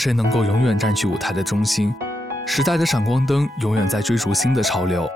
谁能够永远占据舞台的中心，时代的闪光灯永远在追逐新的潮流。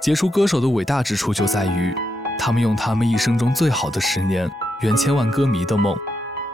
杰出歌手的伟大之处就在于，他们用他们一生中最好的十年，圆千万歌迷的梦，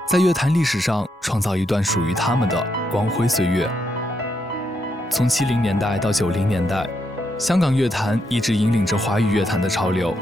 在乐坛历史上创造一段属于他们的光辉岁月。从七零年代到九零年代，香港乐坛一直引领着华语乐坛的潮流，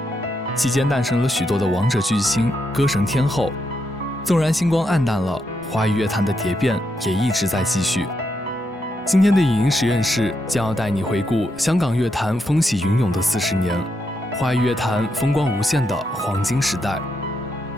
期间诞生了许多的王者巨星、歌神天后。纵然星光黯淡了。华语乐坛的蝶变也一直在继续。今天的影音实验室将要带你回顾香港乐坛风起云涌的四十年，华语乐坛风光无限的黄金时代，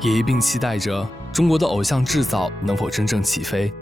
也一并期待着中国的偶像制造能否真正起飞，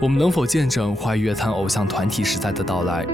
我们能否见证华语乐坛偶像团体时代的到来。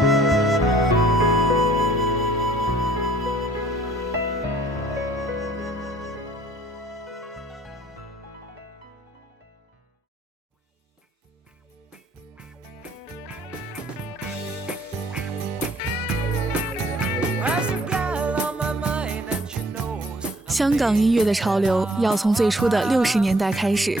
港音乐的潮流要从最初的六十年代开始。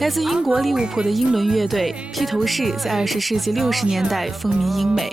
来自英国利物浦的英伦乐队披头士在二十世纪六十年代风靡英美，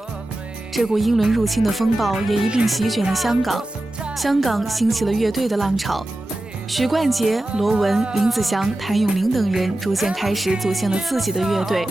这股英伦入侵的风暴也一并席卷了香港。香港兴起了乐队的浪潮，许冠杰、罗文、林子祥、谭咏麟等人逐渐开始组建了自己的乐队，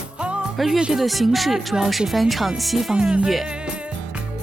而乐队的形式主要是翻唱西方音乐。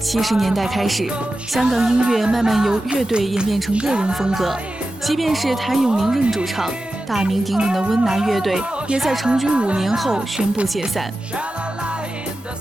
七十年代开始，香港音乐慢慢由乐队演变成个人风格。即便是谭咏麟任主唱，大名鼎鼎的温拿乐队也在成军五年后宣布解散。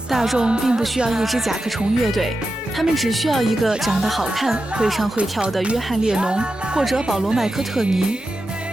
大众并不需要一支甲壳虫乐队，他们只需要一个长得好看、会唱会跳的约翰列侬或者保罗麦科特尼。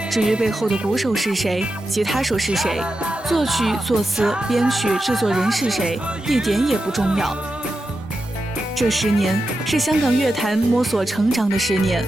至于背后的鼓手是谁，吉他手是谁，作曲、作词、编曲、制作人是谁，一点也不重要。这十年是香港乐坛摸索成长的十年，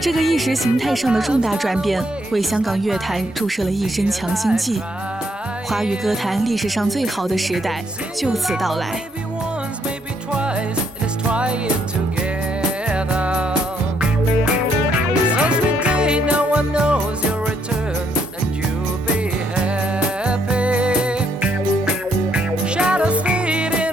这个意识形态上的重大转变为香港乐坛注射了一针强心剂，华语歌坛历史上最好的时代就此到来。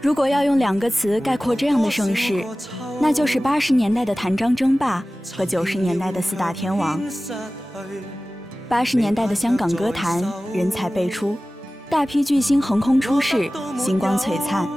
如果要用两个词概括这样的盛世，那就是八十年代的谭张争霸和九十年代的四大天王。八十年代的香港歌坛人才辈出，大批巨星横空出世，星光璀璨，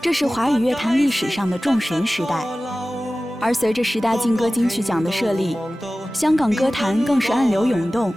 这是华语乐坛历史上的众神时代。而随着十大劲歌金曲奖的设立，香港歌坛更是暗流涌动。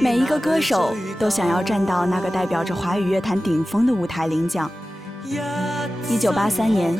每一个歌手都想要站到那个代表着华语乐坛顶峰的舞台领奖。一九八三年，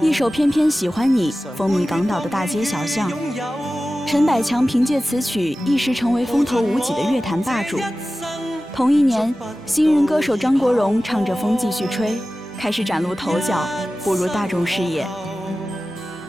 一首《偏偏喜欢你》风靡港岛的大街小巷，陈百强凭借此曲一时成为风头无几的乐坛霸主。同一年，新人歌手张国荣唱着《风继续吹》，开始崭露头角，步入大众视野。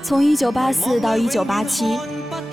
从1984到1987，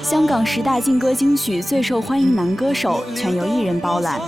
香港十大劲歌金曲最受欢迎男歌手全由一人包揽，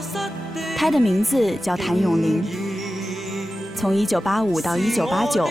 他的名字叫谭咏麟。从1985到1989，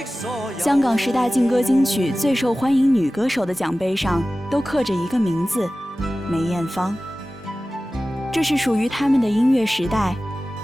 香港十大劲歌金曲最受欢迎女歌手的奖杯上都刻着一个名字：梅艳芳。这是属于他们的音乐时代，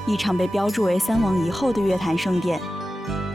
一场被标注为三王一后的乐坛盛典。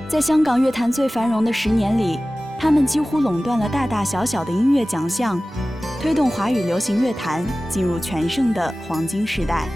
在香港乐坛最繁荣的十年里，他们几乎垄断了大大小小的音乐奖项，推动华语流行乐坛进入全盛的黄金时代。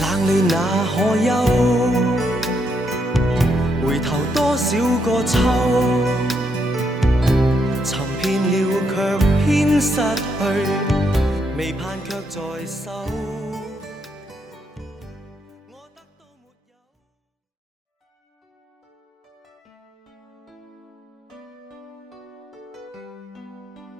冷暖哪可休？回头多少个秋？寻遍了却偏失去，期盼却在手。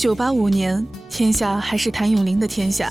九八五年，天下还是谭咏麟的天下。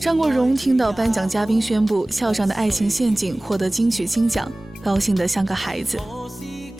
张国荣听到颁奖嘉宾宣布《校长的爱情陷阱》获得金曲金奖，高兴得像个孩子。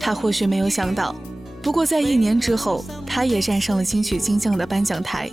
他或许没有想到，不过在一年之后，他也站上了金曲金奖的颁奖台。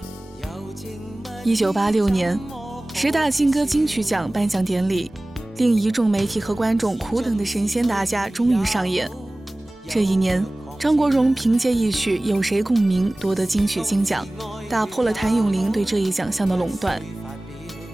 一九八六年，十大劲歌金曲奖颁奖典礼，令一众媒体和观众苦等的神仙打架终于上演。这一年。张国荣凭借一曲《有谁共鸣》夺得金曲金奖，打破了谭咏麟对这一奖项的垄断。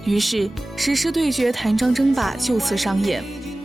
于是，史诗对决谭张争霸就此上演，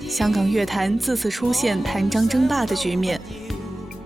香港乐坛自此出现谭张争霸的局面。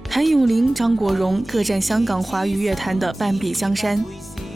谭咏麟、张国荣各占香港华语乐坛的半壁江山，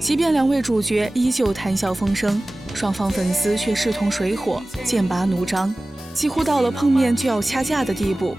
即便两位主角依旧谈笑风生，双方粉丝却势同水火，剑拔弩张，几乎到了碰面就要掐架的地步。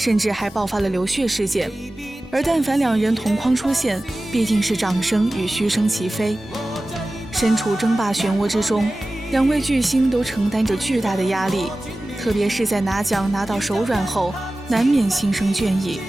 甚至还爆发了流血事件，而但凡两人同框出现，必定是掌声与嘘声齐飞。身处争霸漩涡之中，两位巨星都承担着巨大的压力，特别是在拿奖拿到手软后，难免心生倦意。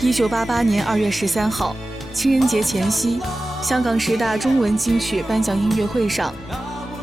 一九八八年二月十三号，情人节前夕，香港十大中文金曲颁奖音乐会上，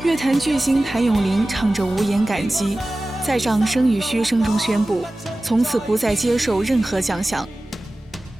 乐坛巨星谭咏麟唱着《无言感激》。在掌声与嘘声中宣布，从此不再接受任何奖项。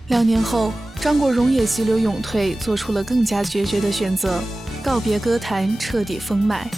两年后，张国荣也急流勇退，做出了更加决绝的选择，告别歌坛，彻底封麦。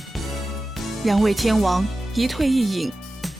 两位天王一退一隐，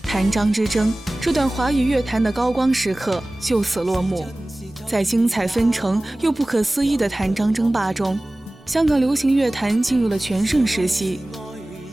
谭张之争这段华语乐坛的高光时刻就此落幕。在精彩纷呈又不可思议的谭张争霸中，香港流行乐坛进入了全盛时期。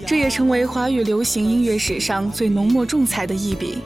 这也成为华语流行音乐史上最浓墨重彩的一笔。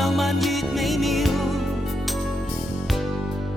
浪漫越美妙，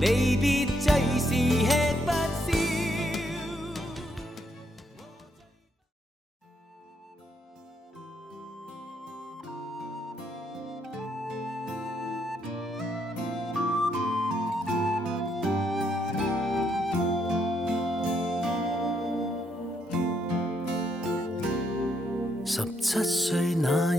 离别最是吃不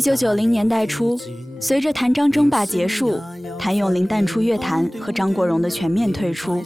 一九九零年代初，随着谭张争霸结束，谭咏麟淡出乐坛和张国荣的全面退出，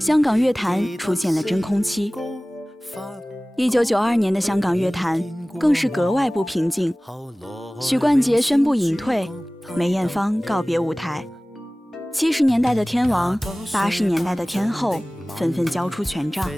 香港乐坛出现了真空期。一九九二年的香港乐坛更是格外不平静，许冠杰宣布隐退，梅艳芳告别舞台，七十年代的天王，八十年代的天后纷纷交出权杖。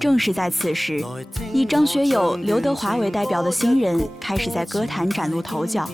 正是在此时，以张学友、刘德华为代表的新人开始在歌坛崭露头角。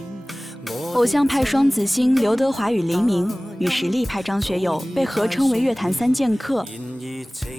偶像派双子星刘德华与黎明，与实力派张学友被合称为乐坛三剑客。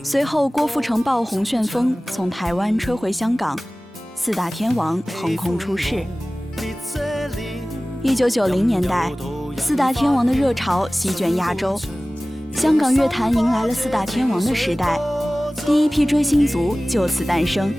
随后，郭富城爆红旋风从台湾吹回香港，四大天王横空出世。一九九零年代，四大天王的热潮席卷亚洲，香港乐坛迎来了四大天王的时代，第一批追星族就此诞生。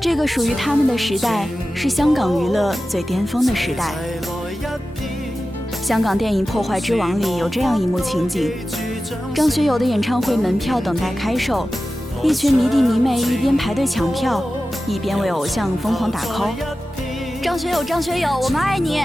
这个属于他们的时代，是香港娱乐最巅峰的时代。香港电影《破坏之王》里有这样一幕情景：张学友的演唱会门票等待开售，一群迷弟迷妹一边排队抢票，一边为偶像疯狂打 call。张学友，张学友，我们爱你！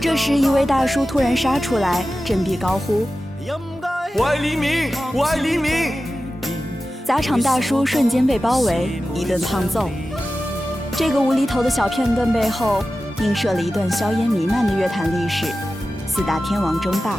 这时，一位大叔突然杀出来，振臂高呼：“我爱黎明，我爱黎明！”砸场大叔瞬间被包围，一顿胖揍。这个无厘头的小片段背后，映射了一段硝烟弥漫的乐坛历史——四大天王争霸。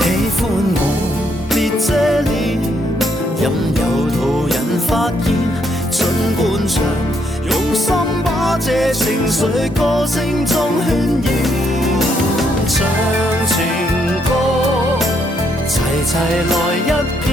喜欢我别遮脸，任由途人发现，尽管唱，用心把这情绪歌声中渲染，唱情歌。齐齐来一遍，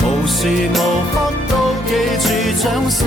无时无刻都记住掌声。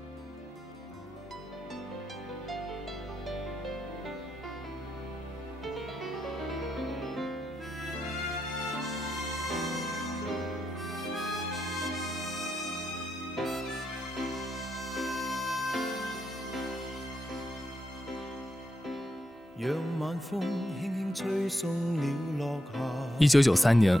一九九三年，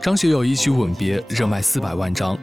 张学友一曲《吻别》热卖四百万张，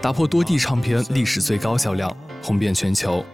打破多地唱片历史最高销量，红遍全球，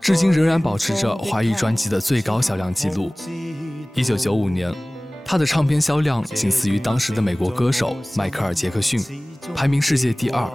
至今仍然保持着华语专辑的最高销量纪录。一九九五年，他的唱片销量仅次于当时的美国歌手迈克尔·杰克逊，排名世界第二。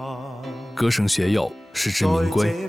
歌神学友实至名归，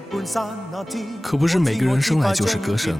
可不是每个人生来就是歌神。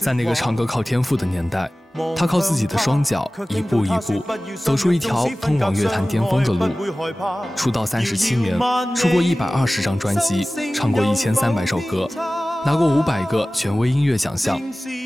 在那个唱歌靠天赋的年代，他靠自己的双脚一步一步走出一条通往乐坛巅峰的路。出道三十七年，出过一百二十张专辑，唱过一千三百首歌，拿过五百个权威音乐奖项，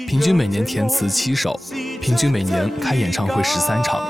平均每年填词七首，平均每年开演唱会十三场。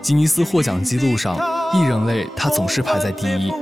吉尼斯获奖记录上，艺人类他总是排在第一。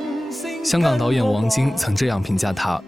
香港导演王晶曾这样评价他：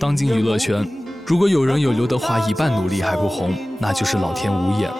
当今娱乐圈，如果有人有刘德华一半努力还不红，那就是老天无眼。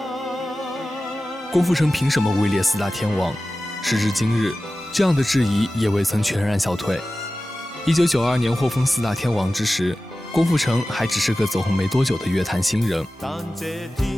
郭富城凭什么位列四大天王？时至今日，这样的质疑也未曾全然消退。一九九二年获封四大天王之时，郭富城还只是个走红没多久的乐坛新人。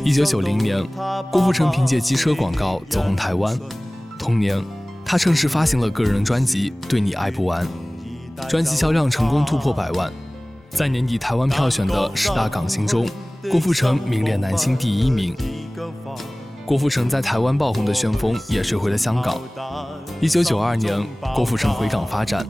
一九九零年，郭富城凭借机车广告走红台湾，同年。他正式发行了个人专辑《对你爱不完》，专辑销量成功突破百万，在年底台湾票选的十大港星中，郭富城名列男星第一名。郭富城在台湾爆红的旋风也吹回了香港。一九九二年，郭富城回港发展，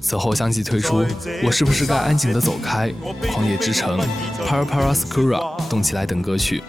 此后相继推出《我是不是该安静的走开》《狂野之城》《Para Para Sakura》《动起来》等歌曲。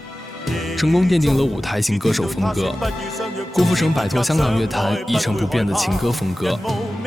成功奠定了舞台型歌手风格。郭富城摆脱香港乐坛一成不变的情歌风格，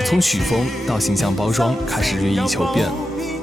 从曲风到形象包装开始锐意求变，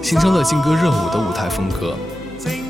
形成了劲歌热舞的舞台风格。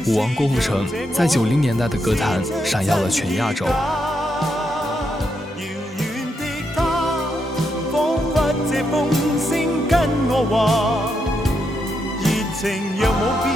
舞王郭富城在九零年代的歌坛闪耀了全亚洲。情若冇变，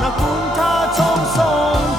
哪管它沧桑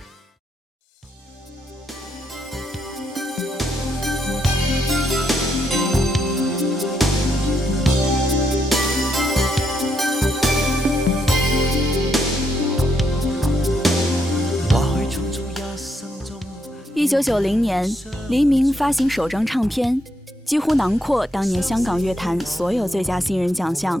九九零年，黎明发行首张唱片，几乎囊括当年香港乐坛所有最佳新人奖项。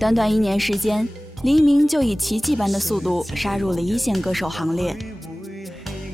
短短一年时间，黎明就以奇迹般的速度杀入了一线歌手行列。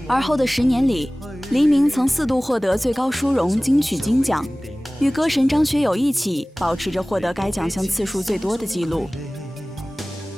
而后的十年里，黎明曾四度获得最高殊荣金曲金奖，与歌神张学友一起保持着获得该奖项次数最多的纪录。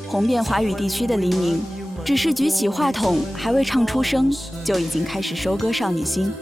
红遍华语地区的黎明，只是举起话筒还未唱出声，就已经开始收割少女心。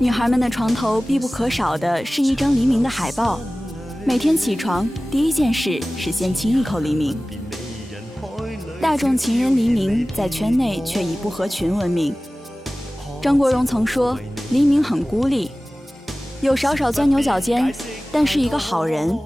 女孩们的床头必不可少的是一张黎明的海报，每天起床第一件事是先亲一口黎明。大众情人黎明在圈内却以不合群闻名。张国荣曾说：“黎明很孤立，有少少钻牛角尖，但是一个好人。”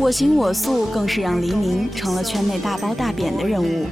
我行我素更是让黎明成了圈内大褒大贬的人物。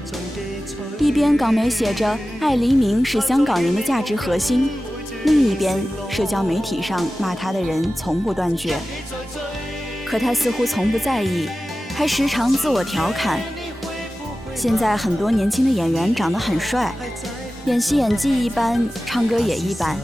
一边港媒写着“爱黎明是香港人的价值核心”，另一边社交媒体上骂他的人从不断绝。可他似乎从不在意，还时常自我调侃。现在很多年轻的演员长得很帅。演戏演技一般，唱歌也一般。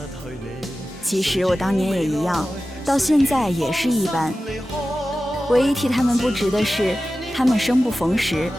其实我当年也一样，到现在也是一般。唯一替他们不值的是，他们生不逢时。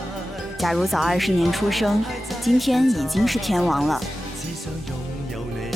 假如早二十年出生，今天已经是天王了。只想拥有你，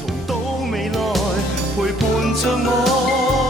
同到未来陪伴着我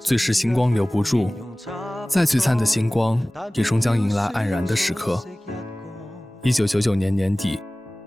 最是星光留不住，再璀璨的星光也终将迎来黯然的时刻。一九九九年年底，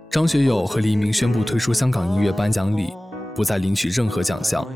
张学友和黎明宣布退出香港音乐颁奖礼，不再领取任何奖项，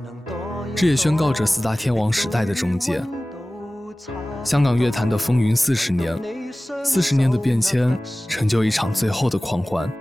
这也宣告着四大天王时代的终结。香港乐坛的风云四十年，四十年的变迁，成就一场最后的狂欢。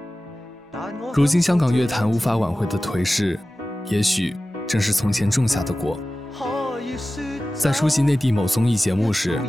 如今香港乐坛无法挽回的颓势。也许正是从前种下的果。在出席内地某综艺节目时，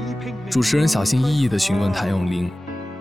主持人小心翼翼地询问谭咏麟，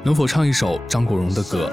能否唱一首张国荣的歌。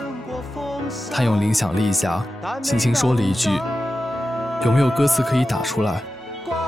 谭咏麟想了一下，轻轻说了一句：“有没有歌词可以打出来？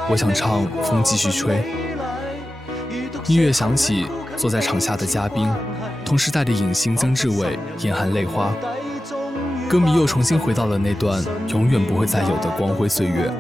我想唱《风继续吹》。”音乐响起，坐在场下的嘉宾，同时带着影星曾志伟眼含泪花。歌迷又重新回到了那段永远不会再有的光辉岁月。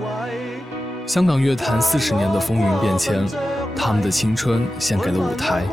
香港乐坛四十年的风云变迁，他们的青春献给了舞台，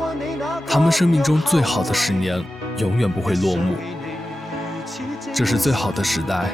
他们生命中最好的十年永远不会落幕。这是最好的时代，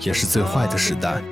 也是最坏的时代。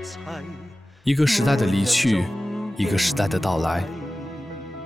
一个时代的离去，一个时代的到来。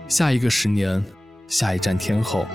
下一个十年，下一站天后。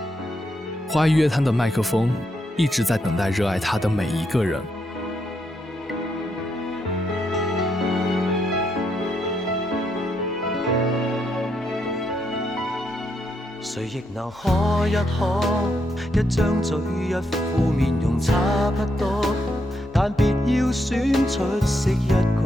华语乐坛的麦克风。一直在等待热爱他的每一个人。谁亦能可一可，一张嘴一副面容差不多，但别要选出色一个，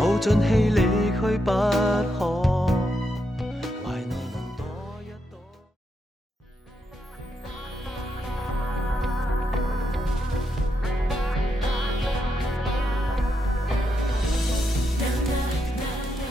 耗尽气力去不可。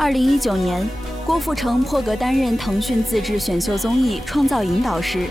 二零一九年，郭富城破格担任腾讯自制选秀综艺《创造营》导师，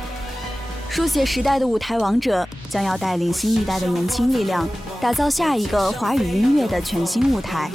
书写时代的舞台王者将要带领新一代的年轻力量，打造下一个华语音乐的全新舞台。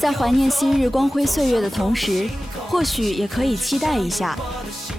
在怀念昔日光辉岁月的同时，或许也可以期待一下，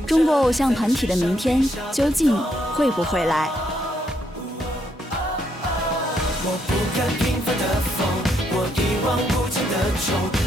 中国偶像团体的明天究竟会不会来？我不敢平凡的风，我一往无前的冲。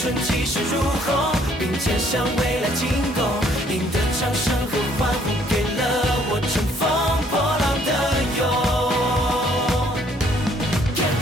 春气势如虹，并肩向未来进攻。你的掌声和欢呼给了我乘风破浪的勇。Keep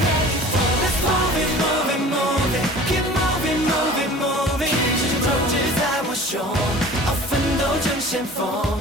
moving, moving, moving, keep moving, moving, moving。热血壮志在我胸，奋斗争先锋。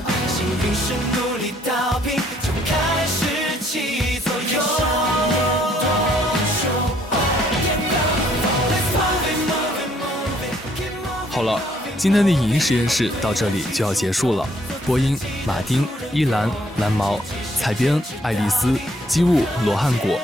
今天的影音实验室到这里就要结束了。播音马丁依兰蓝毛采编爱丽丝机务罗汉果。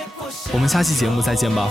我们下期节目再见吧。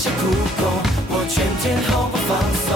下苦口，我全天毫不放松，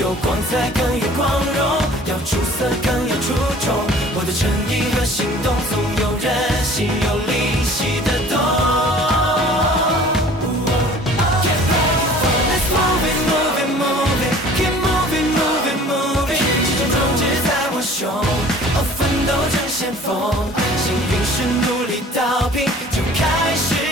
有光彩更有光荣，要出色更有出众，我的诚意。和。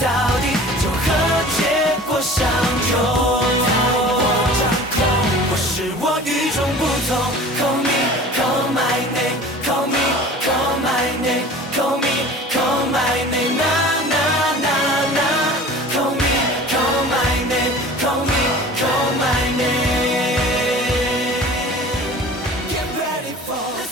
down.